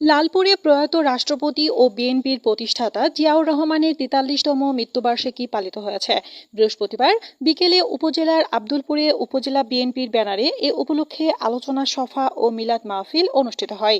লালপুরে প্রয়াত রাষ্ট্রপতি ও বিএনপির প্রতিষ্ঠাতা জিয়াউর রহমানের তেতাল্লিশতম মৃত্যুবার্ষিকী পালিত হয়েছে। বৃহস্পতিবার বিকেলে উপজেলার আব্দুলপুরে উপজেলা বিএনপির ব্যানারে এ উপলক্ষে আলোচনা সভা ও মিলাদ মাহফিল অনুষ্ঠিত হয়।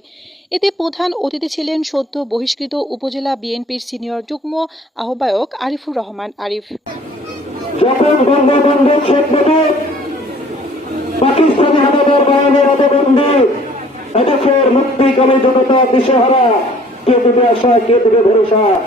এতে প্রধান অতিথি ছিলেন সদ্য বহিষ্কৃত উপজেলা বিএনপির সিনিয়র যুগ্ম আহ্বায়ক আরিফুর রহমান আরিফ। পাকিস্তানি মুক্তিকামী জনতা দিশেহারা, কে দেবে আশা, কে দেবে ভরসা?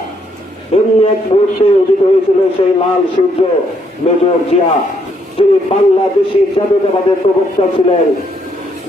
এমনি এক মুহূর্তে উদিত হয়েছিল সেই লাল সূর্য, মেজর জিয়া, যিনি বাংলাদেশি জাতীয়তাবাদের প্রবক্তা ছিলেন।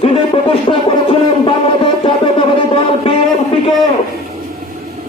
যিনি প্রতিষ্ঠা করেছিলেন বাংলাদেশ জাতীয়তাবাদী দল বিএনপিকে।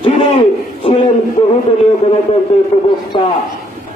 যিনি ছিলেন বহুদলীয় গণতন্ত্রের প্রবক্তা।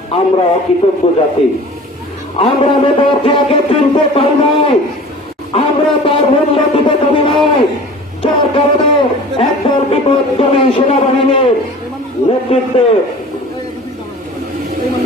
আমরা অকৃতজ্ঞ জাতি। আমরা মেজর জিয়াকে চিনতে পারি নাই। আমরা তার মূল্য দিতে যার কারণে একদল বিপদজনী সেনাবাহিনীর নেতৃত্বে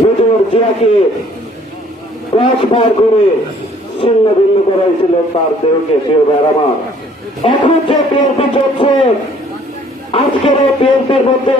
মেজর জিয়াকে ট্রান্সফার করে ছিন্ন ভিন্ন করা হয়েছিল তার দেহকে, প্রিয় বেড়ামার এখন যে বিএনপি চলছে, আজকের এই বিএনপির মধ্যে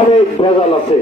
অনেক ভেজাল আছে।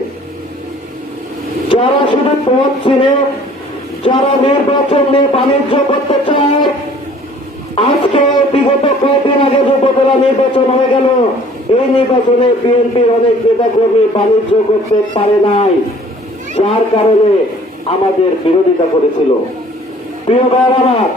যারা শুধু পথ চিনে যারা নির্বাচন নিয়ে বাণিজ্য করতে চায়, আজকে বিগত কয়েকদিন আগে যে উপজেলা নির্বাচন হয়ে গেল, এই নির্বাচনে বিএনপির অনেক নেতা কর্মী বাণিজ্য করতে পারে নাই, যার কারণে আমাদের বিরোধিতা করেছিল। প্রিয় ভাইয়ের আমার,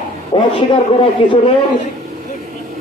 অস্বীকার করার কিছু নেই।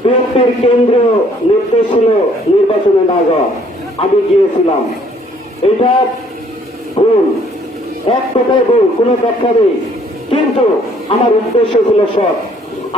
বিএনপির কেন্দ্রীয় নির্দেশ ছিল নির্বাচনে না যাওয়া আমি গিয়েছিলাম। এটা ভুল। এক কথায় ভুল কোনো ব্যাখ্যা নেই। কিন্তু আমার উদ্দেশ্য ছিল সৎ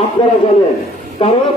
আপনারা জানেন, কারণ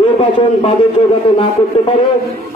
নির্বাচন বাণিজ্য যাতে না করতে পারে,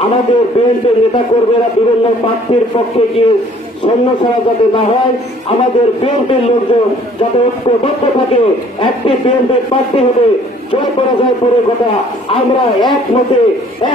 আমাদের বিএনপির নেতা কর্মীরা বিভিন্ন প্রার্থীর পক্ষে গিয়ে সৈন্য ছাড়া যাতে না হয়, আমাদের বিএনপির লোকজন যাতে ঐক্যবদ্ধ থাকে, একটি বিএনপির প্রার্থী হবে জয় পরাজয় পরে কথা আমরা একমতে,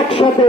একসাথে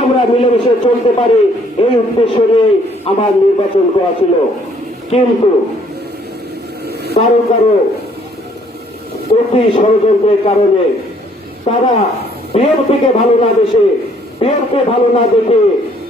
আমরা মিলেমিশে চলতে পারি, এই উদ্দেশ্য নিয়ে আমার নির্বাচন করা ছিল। কিন্তু কারও কারও অতি ষড়যন্ত্রের কারণে তারা বিএনপিকে ভালো না বেসে বিএনপি ভালো না দেখে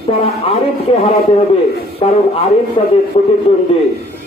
তারা আরিফকে হারাতে হবে, কারণ আরিফ তাদের প্রতিদ্বন্দ্বী,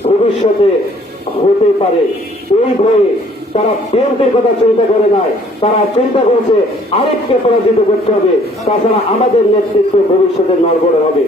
ভবিষ্যতে হতে পারে। এই ভয়ে তারা বিএনপির কথা চিন্তা করে নাই, তারা চিন্তা করছে আরেককে পরাজিত করতে হবে, তাছাড়া আমাদের নেতৃত্ব ভবিষ্যতে নড়বড়ে হবে।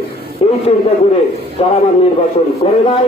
এই চিন্তা করে তারা আমার নির্বাচন করে নাই।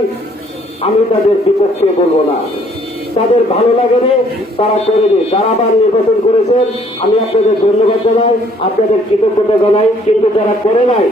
আমি তাদের বিপক্ষে বলব না। তাদের ভালো লাগেনি তারা করেনি যারা আবার নির্বাচন করেছেন, আমি আপনাদের ধন্যবাদ জানাই, আপনাদের কৃতজ্ঞতা জানাই। কিন্তু যারা করে নাই,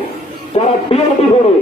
যারা বিএনপি করে,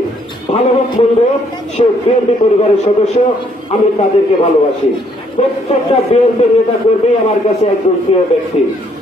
ভালো হোক, মন্দ সে বিএনপি পরিবারের সদস্য, আমি তাদেরকে ভালোবাসি। প্রত্যেকটা বিএনপি নেতা কর্মী আমার কাছে একজন প্রিয় ব্যক্তি,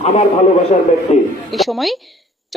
আমার ভালোবাসার ব্যক্তি। এ সময়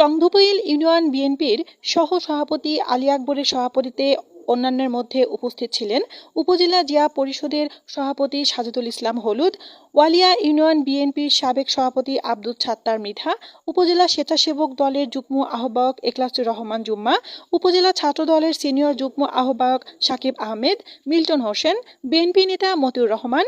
চংধুপইল ইউনিয়ন বিএনপির সহ সভাপতি আলী আকবরের সভাপতিতে অন্যান্যের মধ্যে উপস্থিত ছিলেন উপজেলা জিয়া পরিষদের সভাপতি সাজুদুল ইসলাম হলুদ, ওয়ালিয়া ইউনিয়ন বিএনপির সাবেক সভাপতি আব্দুল ছাত্তার মৃধা উপজেলা স্বেচ্ছাসেবক দলের যুগ্ম আহ্বায়ক এখলাসুর রহমান জুম্মা, উপজেলা ছাত্র দলের সিনিয়র যুগ্ম আহ্বায়ক সাকিব আহমেদ, মিল্টন হোসেন, বিএনপি নেতা মতিউর রহমান,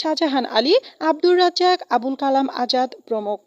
শাহজাহান আলী, আব্দুর রাজ্জাক, আবুল কালাম আজাদ প্রমুখ।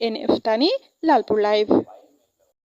এন এফ তানি লালপুর লাইভ